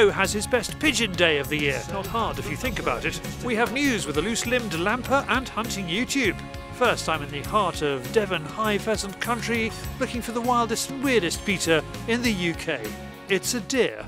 crow has his best pigeon day of the year. Not hard if you think about it. We have news with a loose limbed lamper and hunting YouTube. First, I'm in the heart of Devon high pheasant country looking for the wildest and weirdest beater in the UK. It's a deer.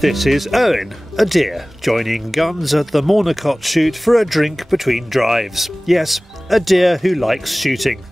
This is Owen, a deer, joining guns at the Mornacott shoot for a drink between drives. Yes, a deer who likes shooting.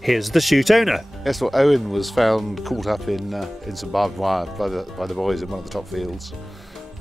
Here's the shoot owner. Yes, well, Owen was found caught up in uh, in some barbed wire by the by the boys in one of the top fields.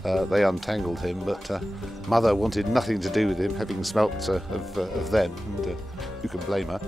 Uh, they untangled him, but uh, mother wanted nothing to do with him, having smelt uh, of, uh, of them. And, uh, who can blame her?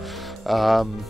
Um,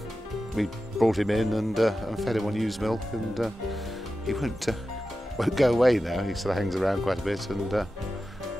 we brought him in and, uh, and fed him on ewe's milk, and uh, he won't uh, won't go away now. He sort of hangs around quite a bit and uh,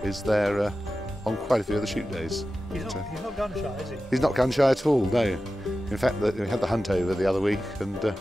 is there uh, on quite a few other shoot days. He's But, not, he's not gun shy, is he? He's not gun shy at all, no. In fact, we had the hunt over the other week and uh,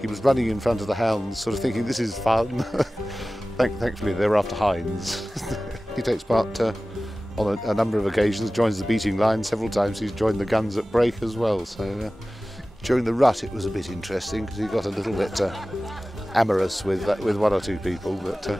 he was running in front of the hounds, sort of thinking, this is fun. Thank, thankfully, they were after hinds. he takes part uh, on a, a number of occasions, joins the beating line several times. He's joined the guns at break as well. So uh, during the rut, it was a bit interesting because he got a little bit uh, amorous with uh, with one or two people, but uh,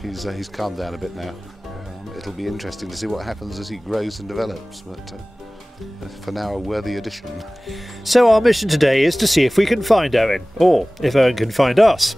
he's he's calmed down a bit now. Um, it'll be interesting to see what happens as he grows and develops. But for now, a worthy addition. So, our mission today is to see if we can find Owen, or if Owen can find us.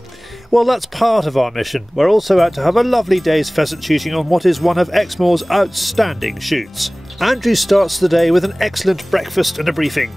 Well, that's part of our mission. We're also out to have a lovely day's pheasant shooting on what is one of Exmoor's outstanding shoots. Andrew starts the day with an excellent breakfast and a briefing.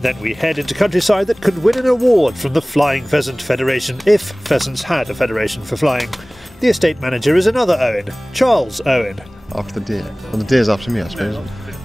Then we head into countryside that could win an award from the Flying Pheasant Federation if pheasants had a federation for flying. The estate manager is another Owen, Charles Owen. After the deer. Well, the deer's after me, I suppose.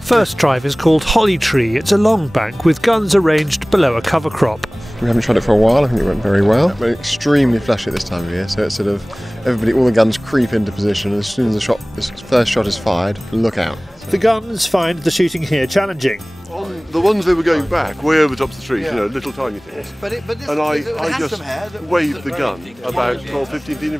First drive is called Holly Tree. It's a long bank with guns arranged below a cover crop. We haven't tried it for a while. I think it went very well. We're extremely flashy at this time of year, so it's sort of everybody, all the guns creep into position. As soon as the shot, this first shot is fired, look out. The guns find the shooting here challenging. On the ones they were going back, way over tops of the trees, you know, little tiny things. But it, but this, And I, there's a I handsome just waved the gun about 12, 15 feet in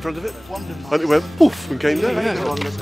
front of it, and it went poof and came down.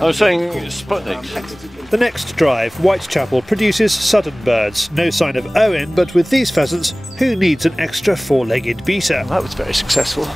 I was saying Sputniks. The next drive, Whitechapel, produces sudden birds. No sign of Owen, but with these pheasants, who needs an extra four legged beater? That was very successful.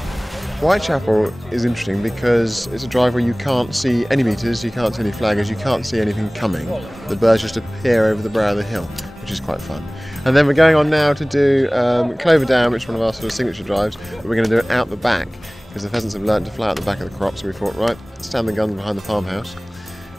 Whitechapel is interesting because it's a drive where you can't see any meters, you can't see any flaggers, you can't see anything coming. The birds just appear over the brow of the hill, which is quite fun. And then we're going on now to do um, Clover Down, which is one of our sort of signature drives, but we're going to do it out the back because the pheasants have learned to fly out the back of the crop. So we thought, right, stand the guns behind the farmhouse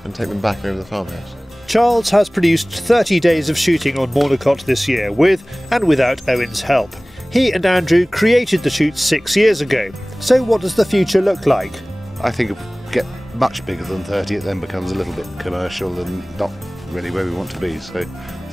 and take them back over the farmhouse. Charles has produced 30 days of shooting on Mornacott this year, with and without Owen's help. He and Andrew created the shoot six years ago. So, what does the future look like? I think it'll get much bigger than 30, it then becomes a little bit commercial and not really where we want to be. So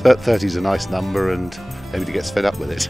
30 is a nice number and everybody gets fed up with it.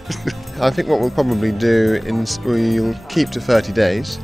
I think what we'll probably do is we'll keep to 30 days,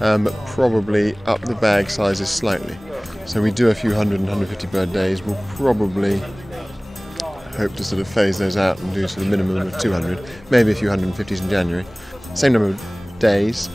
um, but probably up the bag sizes slightly. So we do a few hundred and 150 bird days. We'll probably hope to sort of phase those out and do sort of minimum of 200, maybe a few 150s in January. Same number of days,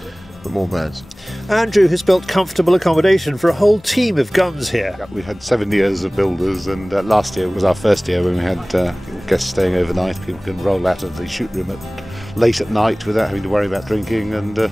but more birds. Andrew has built comfortable accommodation for a whole team of guns here. We've had seven years of builders, and uh, last year was our first year when we had uh, guests staying overnight. People can roll out of the shoot room at, late at night without having to worry about drinking and uh,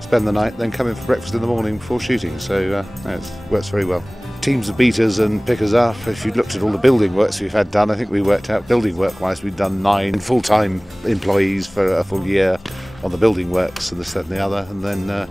spend the night, then come in for breakfast in the morning before shooting. So uh, yeah, it works very well. Teams of beaters and pickers up. If you'd looked at all the building works we've had done, I think we worked out building work wise, we've done nine full time employees for a full year on the building works and this, that, and the other. And then uh,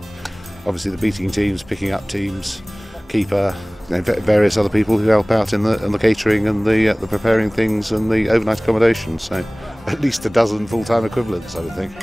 obviously the beating teams, picking up teams, keeper, va- various other people who help out in the, in the catering and the, uh, the preparing things and the overnight accommodation. So at least a dozen full time equivalents, I would think.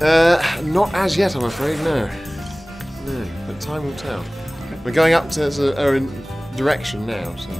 Uh, not as yet, I'm afraid, no. No, but time will tell. We're going up to the Owen direction now, so.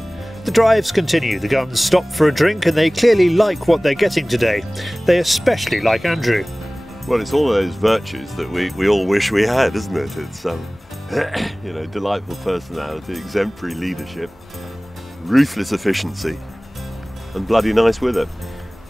The drives continue. The guns stop for a drink and they clearly like what they're getting today. They especially like Andrew. Well, it's all of those virtues that we, we all wish we had, isn't it? It's um, you know, delightful personality, exemplary leadership, ruthless efficiency, and bloody nice with it.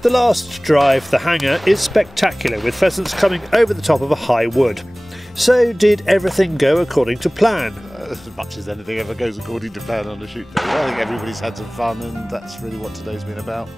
The last drive, the hangar, is spectacular with pheasants coming over the top of a high wood. So, did everything go according to plan? As much as anything ever goes according to plan on a shoot day. I think everybody's had some fun, and that's really what today's been about.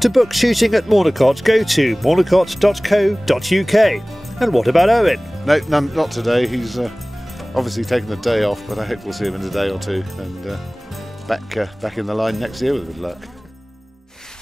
To book shooting at Mornacott, go to mornacott.co.uk. And what about Owen? No, none, not today. He's uh, obviously taken the day off, but I hope we'll see him in a day or two and uh, back uh, back in the line next year with good luck.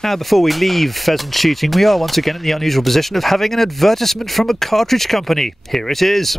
Now, before we leave pheasant shooting, we are once again in the unusual position of having an advertisement from a cartridge company. Here it is.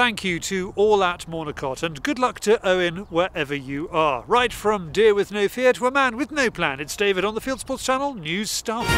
Thank you to all at Mornacott and good luck to Owen wherever you are. Right from Deer with No Fear to a man with no plan, it's David on the Field Sports Channel News Stump.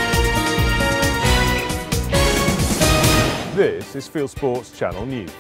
This is Field Sports Channel News.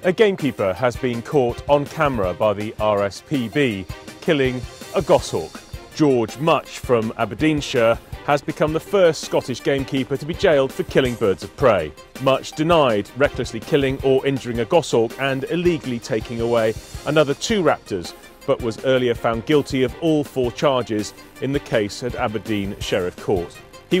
A gamekeeper has been caught on camera by the RSPB killing a goshawk. George Mutch from Aberdeenshire has become the first Scottish gamekeeper to be jailed for killing birds of prey. Mutch denied recklessly killing or injuring a goshawk and illegally taking away another two raptors, but was earlier found guilty of all four charges in the case at Aberdeen Sheriff Court. He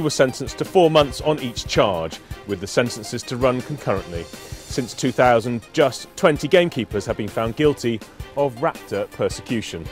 was sentenced to four months on each charge, with the sentences to run concurrently. Since 2000, just 20 gamekeepers have been found guilty of raptor persecution.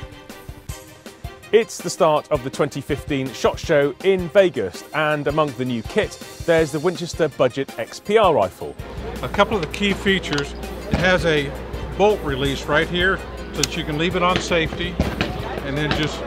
It's the start of the 2015 SHOT Show in Vegas, and among the new kit, there's the Winchester Budget XPR rifle. A couple of the key features, it has a bolt release right here so that you can leave it on safety and then just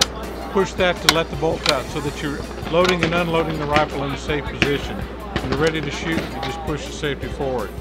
push that to let the bolt out so that you're loading and unloading the rifle in a safe position. When you're ready to shoot, you just push the safety forward.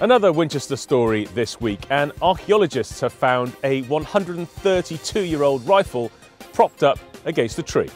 Another Winchester story this week, and archaeologists have found a 132 year old rifle propped up against a tree.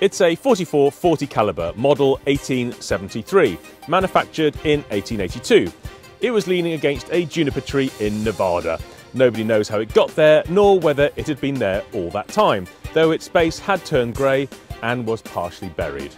It's a 44 40 caliber model 1873, manufactured in 1882. It was leaning against a juniper tree in Nevada. Nobody knows how it got there, nor whether it had been there all that time, though its base had turned grey and was partially buried.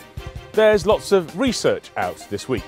There's lots of research out this week.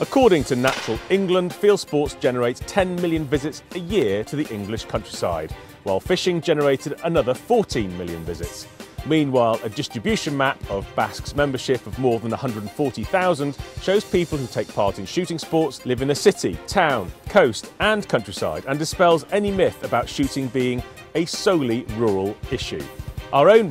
According to Natural England, field sports generates 10 million visits a year to the English countryside, while fishing generated another 14 million visits. Meanwhile, a distribution map of BASC's membership of more than 140,000 shows people who take part in shooting sports live in a city, town, coast, and countryside and dispels any myth about shooting being a solely rural issue. Our own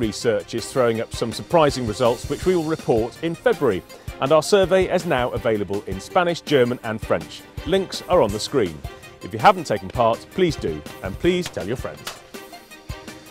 research is throwing up some surprising results, which we will report in February. And our survey is now available in Spanish, German, and French. Links are on the screen. If you haven't taken part, please do, and please tell your friends.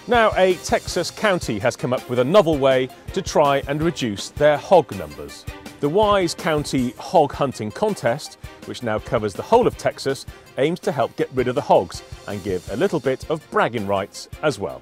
Now, a Texas county has come up with a novel way to try and reduce their hog numbers. The Wise County Hog Hunting Contest, which now covers the whole of Texas, aims to help get rid of the hogs and give a little bit of bragging rights as well.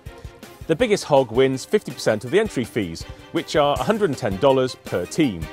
The biggest hog wins 50% of the entry fees, which are $110 per team.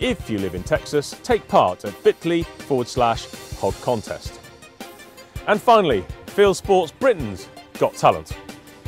If you live in Texas, take part at bit.ly forward slash hog contest. And finally, Field Sports Britain's Got Talent.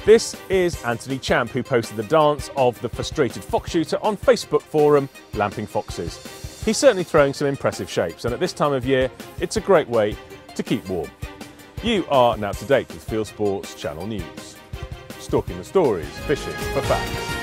This is Anthony Champ, who posted the dance of the frustrated fox shooter on Facebook forum Lamping Foxes. He's certainly throwing some impressive shapes, and at this time of year, it's a great way to keep warm. You are now to date with Field Sports Channel News. Stalking the stories, fishing for facts.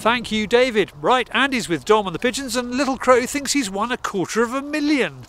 Thank you, David. Right, Andy's with Dom and the Pigeons, and Little Crow thinks he's won a quarter of a million.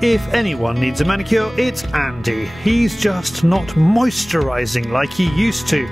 If anyone needs a manicure, it's Andy. He's just not moisturising like he used to.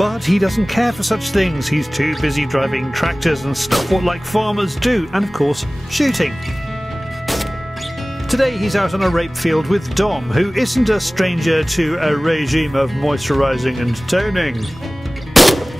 But he doesn't care for such things. He's too busy driving tractors and stuff what like farmers do, and of course, shooting. Today he's out on a rape field with Dom, who isn't a stranger to a regime of moisturising and toning.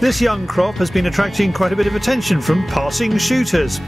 This young crop has been attracting quite a bit of attention from passing shooters.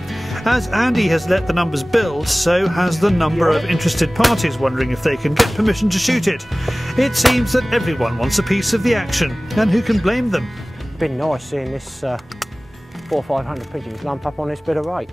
As Andy has let the numbers build, so has the number of interested parties wondering if they can get permission to shoot it. It seems that everyone wants a piece of the action, and who can blame them? It's been nice seeing this uh, four or five hundred pigeons lump up on this bit of rate.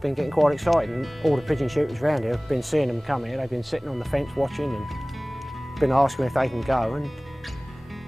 Been getting quite excited and all the pigeon shooters around here have been seeing them come here. They've been sitting on the fence watching and been asking if they can go and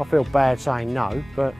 I feel bad saying no, but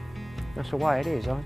that's the way it is. I,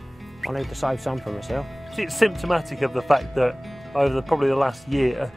I need to save some for myself. It's symptomatic of the fact that over the, probably the last year,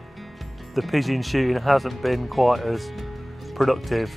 the pigeon shooting hasn't been quite as productive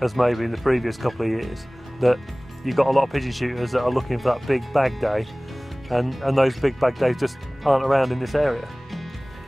as maybe in the previous couple of years. That you've got a lot of pigeon shooters that are looking for that big bag day, and, and those big bag days just aren't around in this area.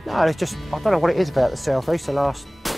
No, it's just, I don't know what it is about the southeast the last, I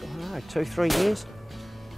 don't know, two, three years.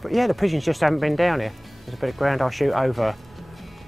But yeah, the pigeons just haven't been down here. There's a bit of ground I shoot over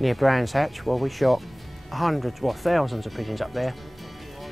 near Brands Hatch. Well, we shot hundreds, well, thousands of pigeons up there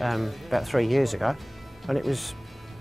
um, about three years ago. And it was,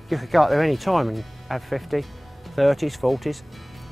you could go up there any time and have 50, 30s, 40s.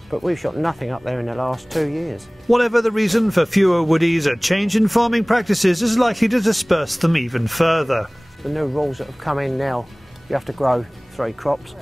But we've shot nothing up there in the last two years. Whatever the reason for fewer woodies, a change in farming practices is likely to disperse them even further. The new rules that have come in now, you have to grow three crops.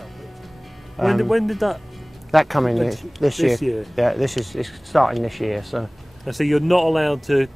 When, did, Um, when did that? That come in This- this, this, this year. year? Yeah, this is it's starting this year. So So you're not allowed to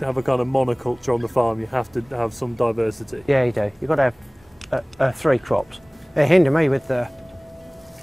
have a kind of monoculture on the farm. You have to have some diversity. yeah, you do. You've got to have uh, uh, three crops. It hindered me with the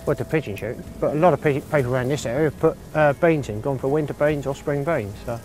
with the pigeon shooting, but a lot of people around this area have put uh, beans in, gone for winter beans or spring beans. So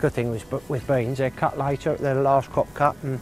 good thing was with beans, they're cut later, they're the last crop cut, and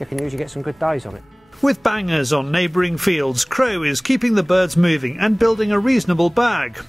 you can usually get some good days on it. With bangers on neighbouring fields, Crow is keeping the birds moving and building a reasonable bag.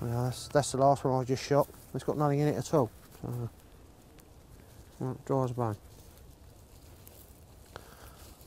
Well, that's, that's the last one I just shot. It's got nothing in it at all. So, uh, dry as a bone.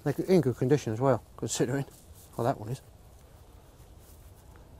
They're in good condition as well, considering. Well, that one is.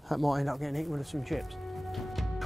That might end up getting eaten with some chips.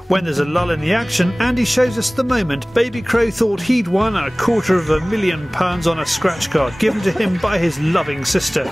When there's a lull in the action, Andy shows us the moment Baby Crow thought he'd won a quarter of a million pounds on a scratch card given to him by his loving sister.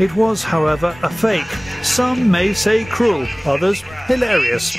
It was, however, a fake. Some may say cruel, others hilarious.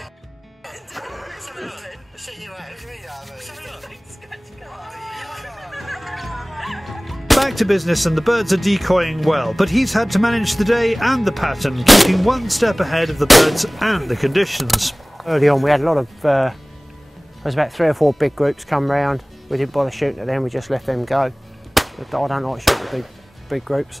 Back to business, and the birds are decoying well, but he's had to manage the day and the pattern, keeping one step ahead of the birds and the conditions. Early on, we had a lot of. Uh, there was about three or four big groups come round. We didn't bother shooting at them. We just left them go. I don't like shooting big, big groups.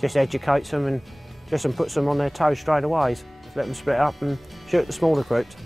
Just educates them and just and puts them on their toes straight away. Let them split up and shoot the smaller groups.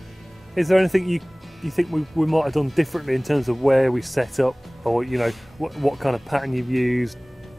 Is there anything you you think we, we might have done differently in terms of where we set up, or you know what, what kind of pattern you've used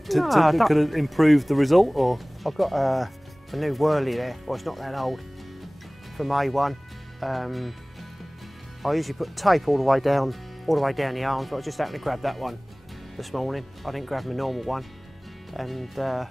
to, No, to- I that don't- could have improved the result? Or I've got a, a new whirly there. Well, it's not that old. From A1. Um, I usually put tape all the way down, all the way down the arms, but I just happened to grab that one this morning. I didn't grab my normal one, and uh,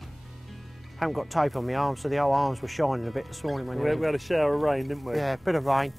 haven't got tape on my arms, so the old arms were shining a bit this morning when we had, we had a shower of rain, didn't we? yeah, a bit of rain,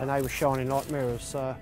and they were shining like mirrors. So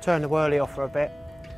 turned the whirly off for a bit.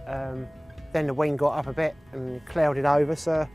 Um, then the wind got up a bit and clouded over. So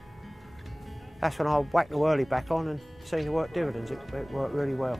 that's when I whacked the whirly back on and seen the work dividends. It, it worked really well.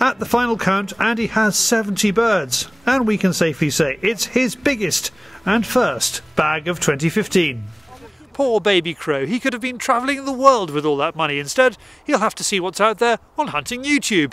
At the final count, Andy has 70 birds, and we can safely say it's his biggest and first bag of 2015. Poor baby crow, he could have been travelling the world with all that money. Instead, he'll have to see what's out there on Hunting YouTube.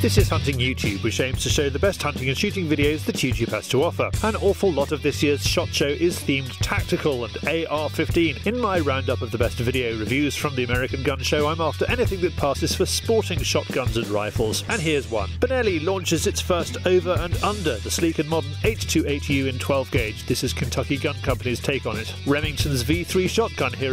This is Hunting YouTube, which aims to show the best hunting and shooting videos that YouTube has to offer. An awful lot of this year's SHOT Show is themed tactical and AR-15. In my roundup of the best video reviews from the American Gun Show, I'm after anything that passes for sporting shotguns and rifles. And here's one. Benelli launches its first over and under, the sleek and modern 828U in 12 gauge. This is Kentucky Gun Company's take on it. Remington's V3 shotgun, here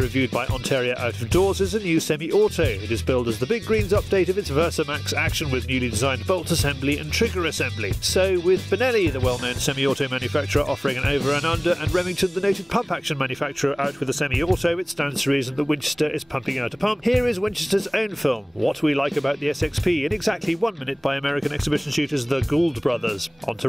reviewed by Ontario Out of Doors, is a new semi-auto. It is billed as the Big Greens update of its Versamax action with newly designed bolt assembly and trigger assembly. So, with Benelli, the well known semi auto manufacturer, offering an over and under, and Remington, the noted pump action manufacturer, out with a semi auto, it stands to reason that Winchester is pumping out a pump. Here is Winchester's own film, What We Like About the SXP, in exactly one minute by American exhibition shooters the Gould brothers. Onto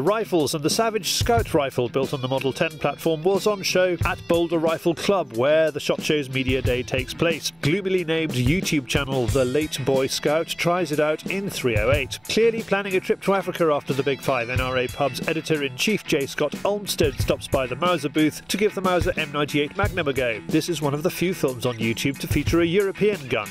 rifles, and the Savage Scout rifle built on the Model 10 platform was on show at Boulder Rifle Club, where the SHOT Show's media day takes place. Gloomily named YouTube channel The Late Boy Scout tries it out in 308. Clearly planning a trip to Africa after the Big Five NRA pub's editor in chief J. Scott Olmsted stops by the Mauser booth to give the Mauser M98 Magnum a go. This is one of the few films on YouTube to feature a European gun.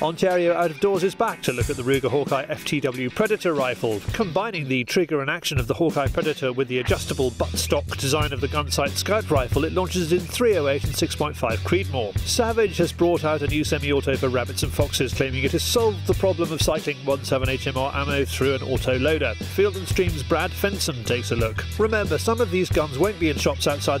Ontario Out of Doors is back to look at the Ruger Hawkeye FTW Predator rifle, combining the trigger and action of the Hawkeye Predator with the adjustable buttstock design of the Gunsite Scout rifle. It launches in 308 and 6.5 Creedmoor. Savage has brought out a new semi-auto for rabbits and foxes, claiming it has solved the problem of cycling 17 HMR ammo through an auto loader. Field and Stream's Brad Fenson takes a look. Remember, some of these guns won't be in shops outside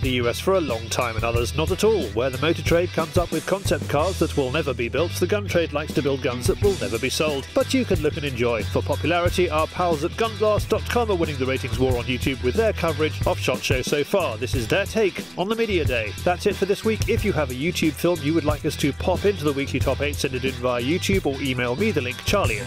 the US for a long time, and others not at all. Where the motor trade comes up with concept cars that will never be built, the gun trade likes to build guns that will never be sold. But you can look and enjoy. For popularity, our pals at GunBlast.com are winning the ratings war on YouTube with their coverage of SHOT Show so far. This is their take on the Media Day. That's it for this week. If you have a YouTube film you would like us to pop into the weekly top 8, send it in via YouTube or email me the link charlie at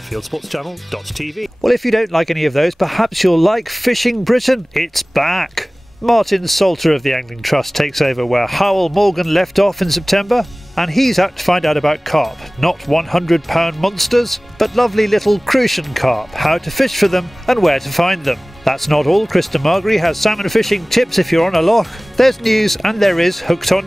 fieldsportschannel.tv. Well, if you don't like any of those, perhaps you'll like Fishing Britain. It's back. Martin Salter of the Angling Trust takes over where Hywel Morgan left off in September, and he's out to find out about carp. Not 100 pound monsters, but lovely little crucian carp, how to fish for them, and where to find them. That's not all. Krista Margery has salmon fishing tips if you're on a loch. There's news, and there is Hooked on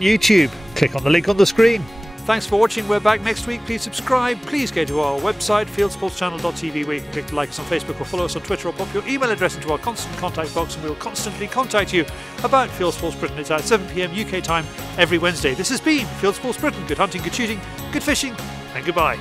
YouTube. Click on the link on the screen. Thanks for watching. We're back next week. Please subscribe. Please go to our website, fieldsportschannel.tv, where you can click like us on Facebook or follow us on Twitter or pop your email address into our constant contact box, and we will constantly contact you about Field Sports Britain. It's at 7 pm UK time every Wednesday. This has been Field Sports Britain. Good hunting, good shooting, good fishing, and goodbye.